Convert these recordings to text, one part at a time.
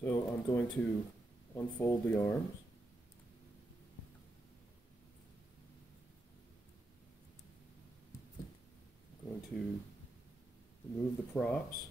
So I'm going to unfold the arms. I'm Going to remove the props.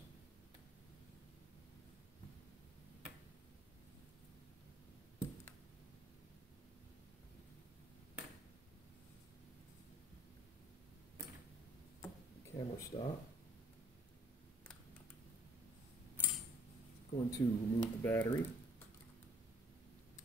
Camera stop. Going to remove the battery.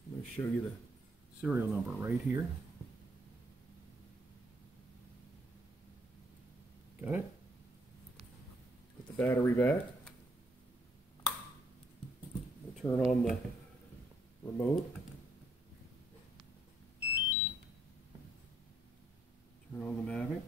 I'm going to show you the serial number right here. Got it? Put the battery back. We'll turn on the remote. Turn on the Mavic.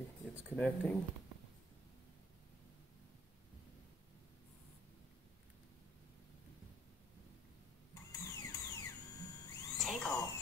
Okay, it's connecting. Take off.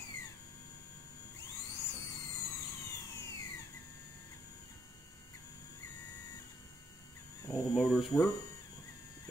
All the motors work.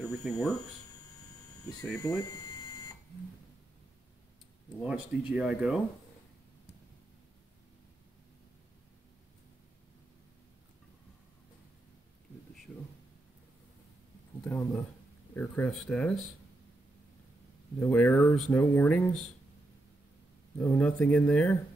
Everything works. Disable it. Launch DJI Go. Give it the show. Pull down the aircraft status. No errors, no warnings. No nothing in there.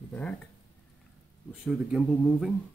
Go back. We'll show the gimbal moving.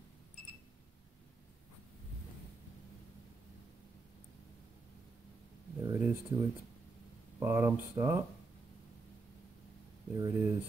There it is to its bottom stop. There it is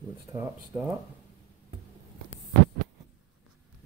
to its top stop.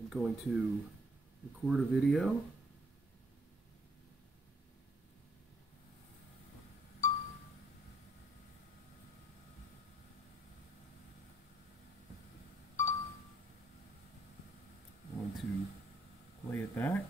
I'm going to record a video. I'm going to play it back.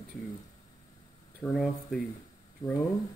Going to turn off the drone.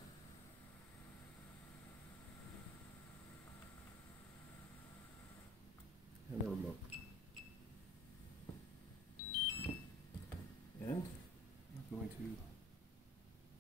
And the remote. And I'm going to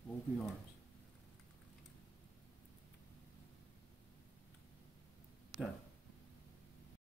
fold the arms.